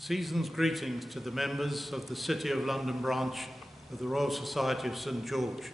Season's greetings to the members of the City of London branch of the Royal Society of St George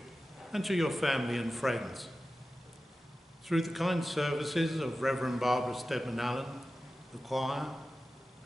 and to your family and friends. Through the kind services of Reverend Barbara Stedman Allen, the choir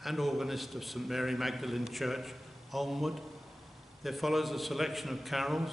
and organist of St Mary Magdalene Church, Holmwood, there follows a selection of carols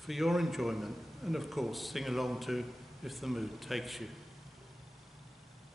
for your enjoyment and of course sing along to if the mood takes you.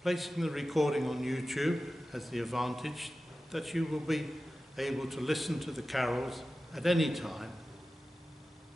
Placing the recording on YouTube has the advantage that you will be able to listen to the carols at any time.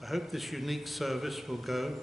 I hope this unique service will go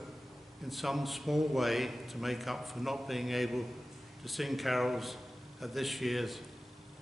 in some small way to make up for not being able to sing carols at this year's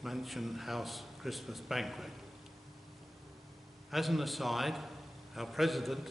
Mansion House Christmas banquet. As an aside, our president,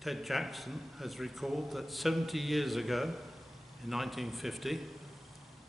Ted Jackson, has recalled that 70 years ago, in 1950,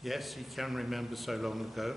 yes, he can remember so long ago,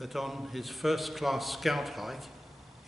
that on his first class scout hike,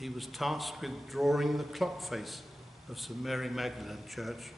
he was tasked with drawing the clock face of St Mary Magdalene Church,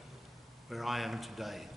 where I am today.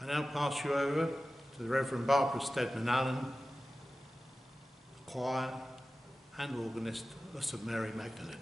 I now pass you over to the Reverend Barbara Stedman Allen, choir and organist of St Mary Magdalene.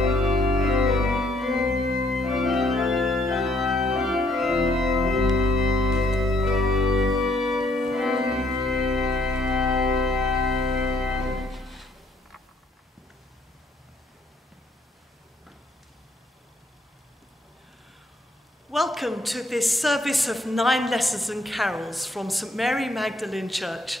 Welcome to this service of nine lessons and carols from St Mary Magdalene Church,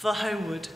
the Holmwood.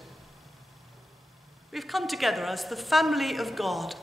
We've come together as the family of God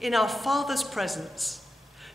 in our Father's presence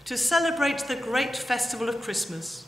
to celebrate the great festival of Christmas.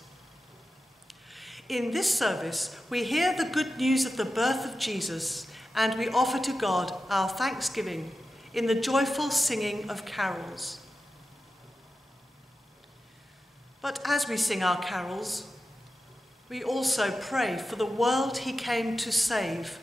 In this service, we hear the good news of the birth of Jesus and we offer to God our thanksgiving in the joyful singing of carols. But as we sing our carols, we also pray for the world he came to save,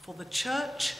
for the church,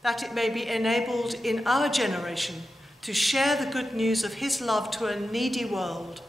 that it may be enabled in our generation to share the good news of his love to a needy world,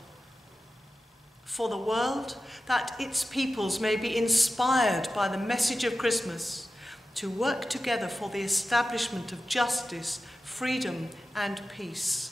for the world, that its peoples may be inspired by the message of Christmas to work together for the establishment of justice, freedom, and peace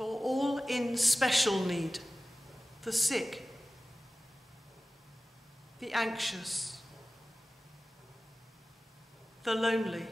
for all in special need, the sick, the anxious, the lonely,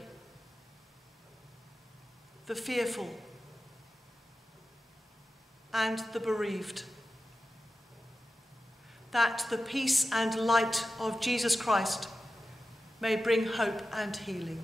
the fearful, and the bereaved, that the peace and light of Jesus Christ may bring hope and healing.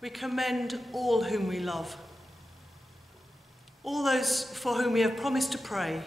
We commend all whom we love all those for whom we have promised to pray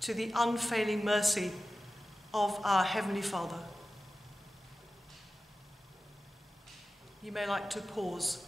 to the unfailing mercy of our Heavenly Father. You may like to pause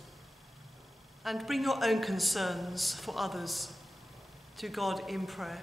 and bring your own concerns for others to God in prayer.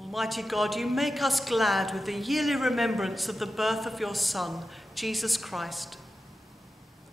Almighty God, you make us glad with the yearly remembrance of the birth of your Son, Jesus Christ.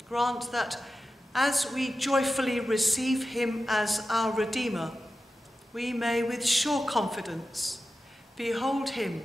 Grant that as we joyfully receive him as our Redeemer, we may with sure confidence behold him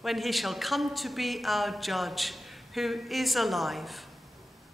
when he shall come to be our judge, who is alive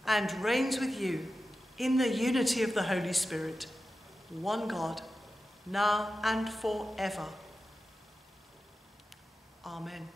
and reigns with you in the unity of the Holy Spirit, one God, now and forever. Amen.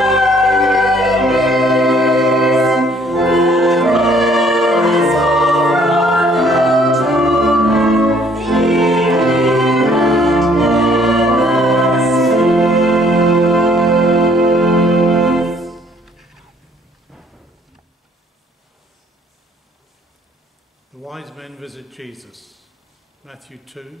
2,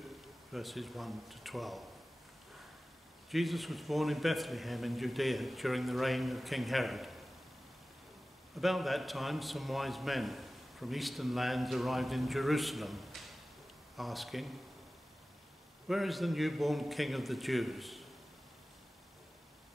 verses 1 to 12. Jesus was born in Bethlehem in Judea during the reign of King Herod. About that time, some wise men from eastern lands arrived in Jerusalem, asking, Where is the newborn King of the Jews?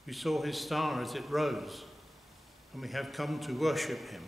We saw his star as it rose, and we have come to worship him.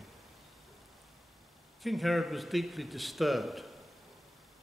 King Herod was deeply disturbed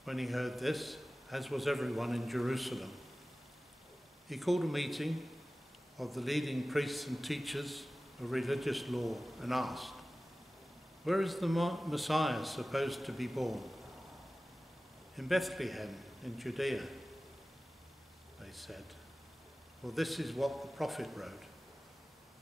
when he heard this, as was everyone in Jerusalem. He called a meeting of the leading priests and teachers of religious law and asked, Where is the Messiah supposed to be born? In Bethlehem, in Judea, they said. Well, this is what the prophet wrote.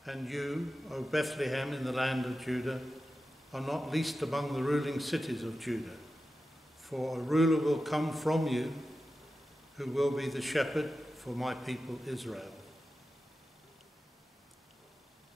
And you, O Bethlehem in the land of Judah, are not least among the ruling cities of Judah. For a ruler will come from you who will be the shepherd for my people Israel.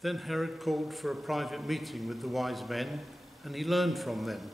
Then Herod called for a private meeting with the wise men, and he learned from them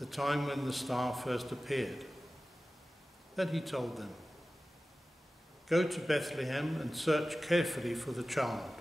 the time when the star first appeared. Then he told them, Go to Bethlehem and search carefully for the child.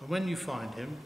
And when you find him,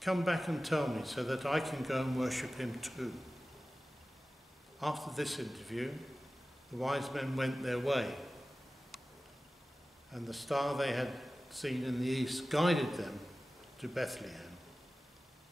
come back and tell me so that I can go and worship him too. After this interview, the wise men went their way, and the star they had seen in the east guided them to Bethlehem.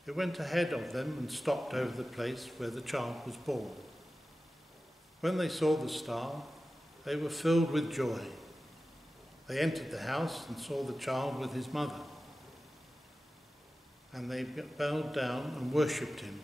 It went ahead of them and stopped over the place where the child was born. When they saw the star, they were filled with joy. They entered the house and saw the child with his mother. And they bowed down and worshipped him.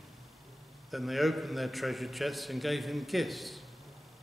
Then they opened their treasure chests and gave him gifts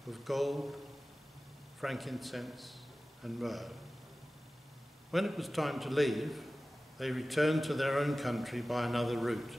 of gold, frankincense, and myrrh. When it was time to leave, they returned to their own country by another route,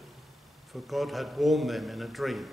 for God had warned them in a dream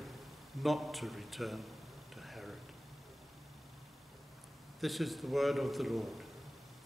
not to return to Herod. This is the word of the Lord.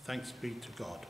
Thanks be to God.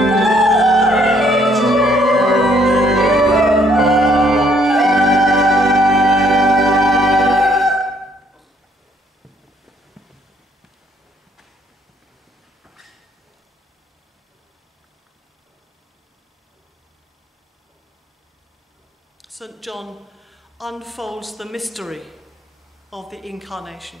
Incarnation.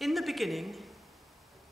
In the beginning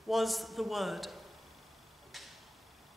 was the Word.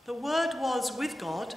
The Word was with God,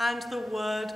and the Word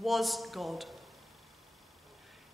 was God.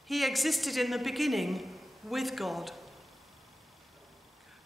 He existed in the beginning with God.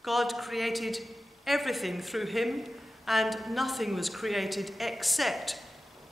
God created everything through him, and nothing was created except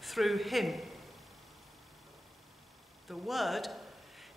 through him. The Word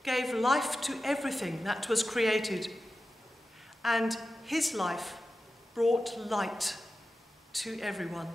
gave life to everything that was created, and his life brought light to everyone.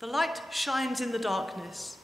The light shines in the darkness,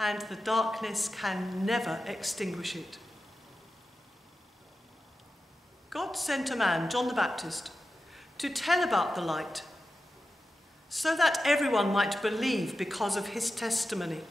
and the darkness can never extinguish it. God sent a man, John the Baptist, to tell about the light, so that everyone might believe because of his testimony.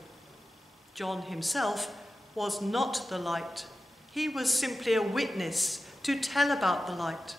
John himself was not the light, he was simply a witness to tell about the light.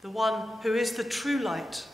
The one who is the true light,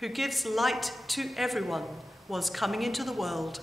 who gives light to everyone, was coming into the world.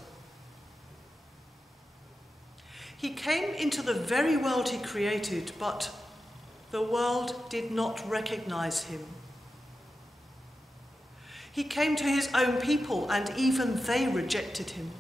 He came into the very world he created, but the world did not recognize him. He came to his own people, and even they rejected him.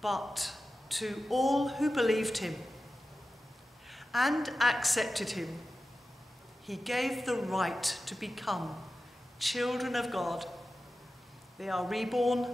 But to all who believed him and accepted him, he gave the right to become children of God. They are reborn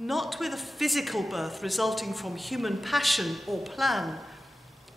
not with a physical birth resulting from human passion or plan,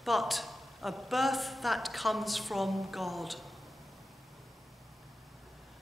but a birth that comes from God.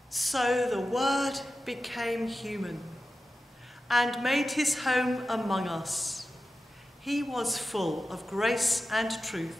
So the Word became human and made his home among us. He was full of grace and truth,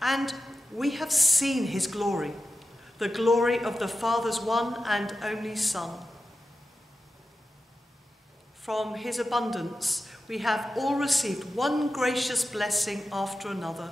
and we have seen his glory, the glory of the Father's one and only Son. From his abundance, we have all received one gracious blessing after another.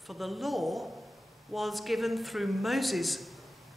For the law was given through Moses,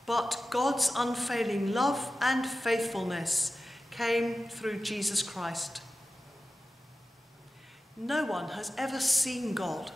but God's unfailing love and faithfulness came through Jesus Christ. No one has ever seen God,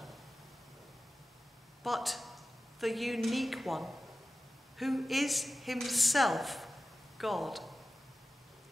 but the unique one, who is himself God,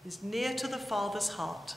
is near to the Father's heart.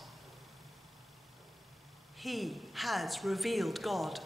He has revealed God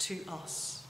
to us.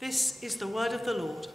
This is the word of the Lord.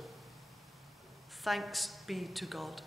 Thanks be to God.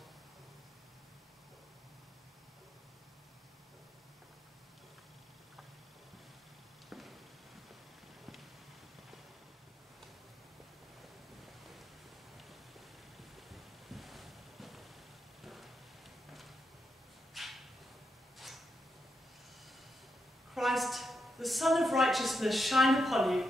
Christ, the Sun of Righteousness, shine upon you.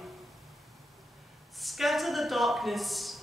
Scatter the darkness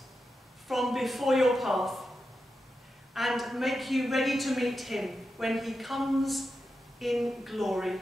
from before your path and make you ready to meet him when he comes in glory.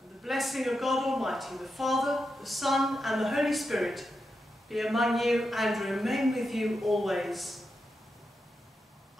And the blessing of God Almighty, the Father, the Son, and the Holy Spirit be among you and remain with you always.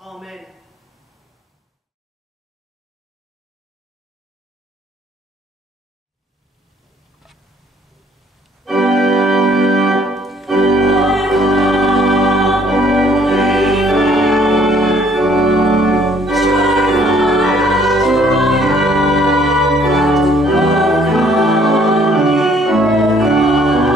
Amen.